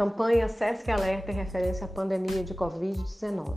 Campanha SESC Alerta em referência à pandemia de Covid-19.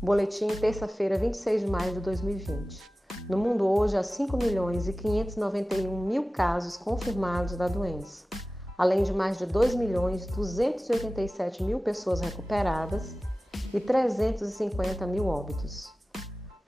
Boletim, terça-feira, 26 de maio de 2020. No mundo hoje, há 5 milhões e 591 mil casos confirmados da doença, além de mais de 2 milhões e 287 mil pessoas recuperadas e 350 mil óbitos.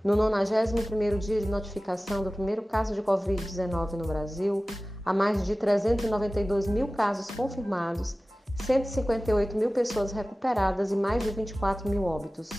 No 91º dia de notificação do primeiro caso de Covid-19 no Brasil, há mais de 392 mil casos confirmados, 158 mil pessoas recuperadas e mais de 24 mil óbitos.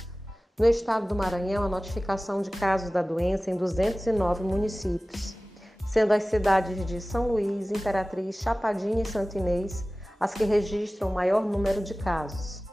No estado do Maranhão, a notificação de casos da doença em 209 municípios, sendo as cidades de São Luís, Imperatriz, Chapadinha e Santinês as que registram o maior número de casos,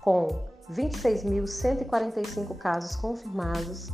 com 26.145 casos confirmados,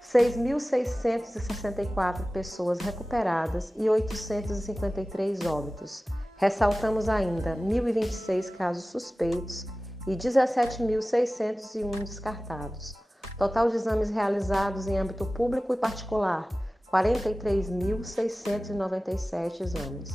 6.664 pessoas recuperadas e 853 óbitos. Ressaltamos ainda 1.026 casos suspeitos e 17.601 descartados. Total de exames realizados em âmbito público e particular: 43.697 exames.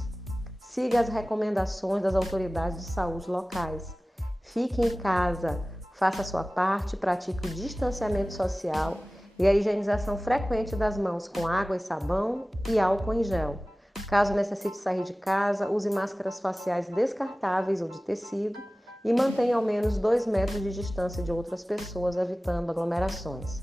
Siga as recomendações das autoridades de saúde locais. Fique em casa, faça a sua parte, pratique o distanciamento social e a higienização frequente das mãos com água e sabão e álcool em gel. Caso necessite sair de casa, use máscaras faciais descartáveis ou de tecido e mantenha ao menos 2 metros de distância de outras pessoas, evitando aglomerações.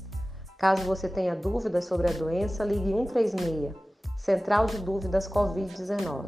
Caso você tenha dúvidas sobre a doença, ligue 136, Central de Dúvidas Covid-19.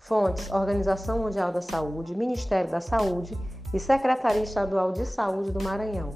Fontes: Organização Mundial da Saúde, Ministério da Saúde e Secretaria Estadual de Saúde do Maranhão.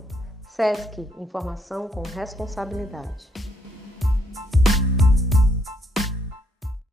SESC Informação com Responsabilidade.